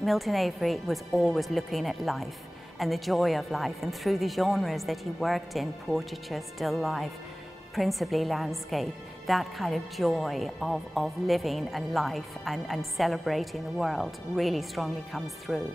Milton Avery was always looking at life and the joy of life and through the genres that he worked in, portraiture, still life, principally landscape, that kind of joy of, of living and life and, and celebrating the world really strongly comes through.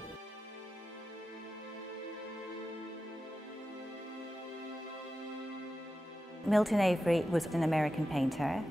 Milton Avery was an American painter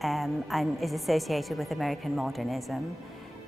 um, and is associated with American modernism.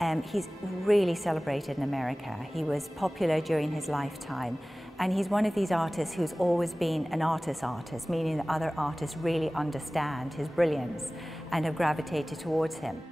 Um, he's really celebrated in America. He was popular during his lifetime and he's one of these artists who's always been an artist's artist, meaning that other artists really understand his brilliance and have gravitated towards him.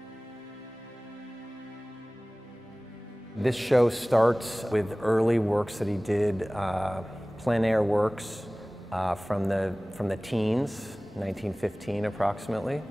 This show starts with early works that he did, uh, plein air works uh, from, the, from the teens, 1915 approximately,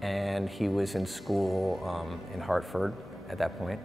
and he was in school um, in Hartford at that point.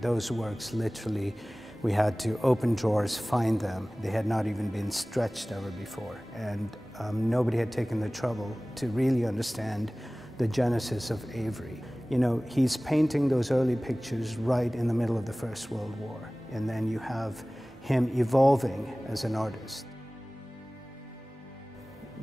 Those works literally, we had to open drawers, find them. They had not even been stretched ever before, and um, nobody had taken the trouble to really understand the genesis of Avery. You know, he's painting those early pictures right in the middle of the First World War, and then you have him evolving as an artist.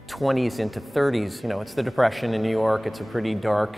20s into 30s, you know, it's the Depression in New York, it's a pretty dark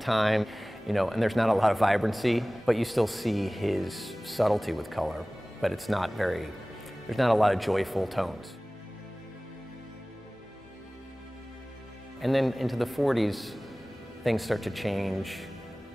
time, you know, and there's not a lot of vibrancy, but you still see his subtlety with color, but it's not very, there's not a lot of joyful tones. And then into the 40s, things start to change,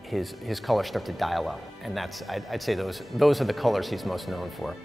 his, his colors start to dial up, and that's, I'd, I'd say those, those are the colors he's most known for.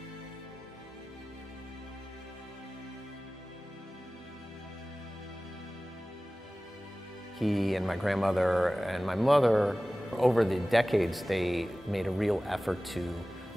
He and my grandmother and my mother, over the decades, they made a real effort to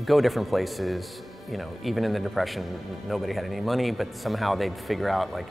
go different places. You know, even in the Depression, nobody had any money, but somehow they'd figure out like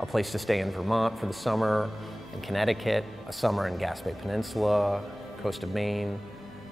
a place to stay in Vermont for the summer, in Connecticut, a summer in Gaspé Peninsula, coast of Maine,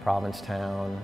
Provincetown,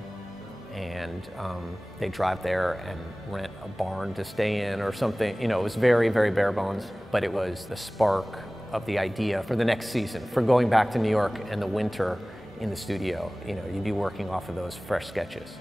and um, they drive there and rent a barn to stay in or something. You know, it was very, very bare bones, but it was the spark of the idea for the next season, for going back to New York and the winter in the studio. You know, you'd be working off of those fresh sketches.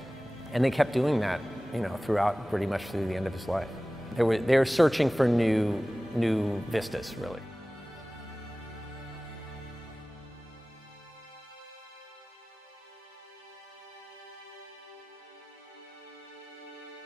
And they kept doing that, you know, throughout pretty much through the end of his life. They were, they were searching for new, new vistas, really.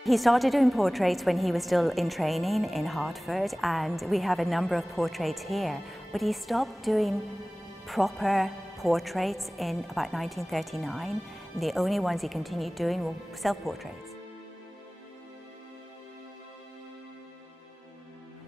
He started doing portraits when he was still in training in Hartford and we have a number of portraits here but he stopped doing proper portraits in about 1939 the only ones he continued doing were self-portraits.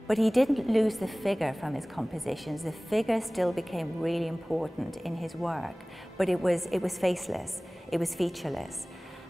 But he didn't lose the figure from his compositions. The figure still became really important in his work, but it was, it was faceless, it was featureless.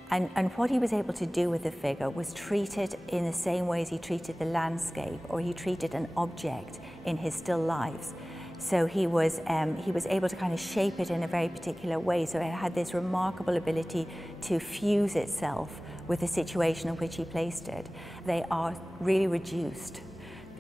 And, and what he was able to do with the figure was treat it in the same way as he treated the landscape or he treated an object in his still lives. So he was, um, he was able to kind of shape it in a very particular way. So it had this remarkable ability to fuse itself with the situation in which he placed it. They are really reduced.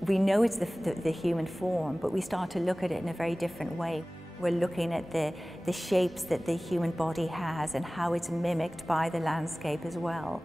We know it's the, the, the human form, but we start to look at it in a very different way. We're looking at the, the shapes that the human body has and how it's mimicked by the landscape as well.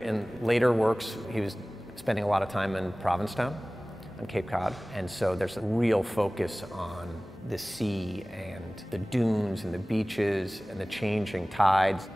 In later works, he was spending a lot of time in Provincetown on Cape Cod, and so there's a real focus on the sea and the dunes and the beaches and the changing tides.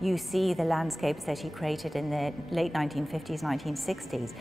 You see the landscapes that he created in the late 1950s, 1960s,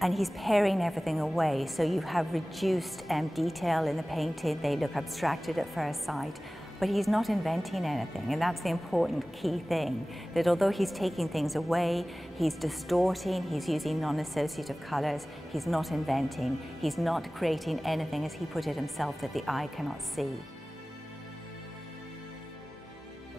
and he's paring everything away. So you have reduced um, detail in the painting, they look abstracted at first sight, but he's not inventing anything. And that's the important key thing, that although he's taking things away, he's distorting, he's using non-associative colors, he's not inventing, he's not creating anything, as he put it himself, that the eye cannot see.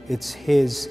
It's his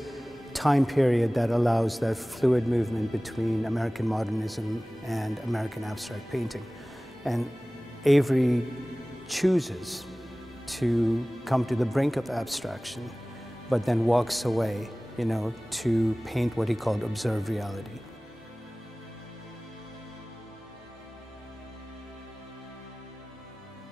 time period that allows that fluid movement between American modernism and American abstract painting. And Avery chooses to come to the brink of abstraction, but then walks away, you know, to paint what he called observed reality.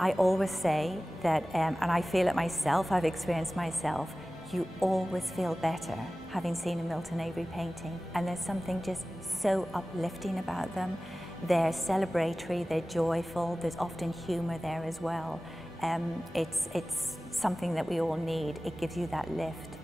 I always say that, um, and I feel it myself, I've experienced myself, you always feel better having seen a Milton Avery painting. And there's something just so uplifting about them. They're celebratory, they're joyful, there's often humour there as well. Um, it's, it's something that we all need. It gives you that lift.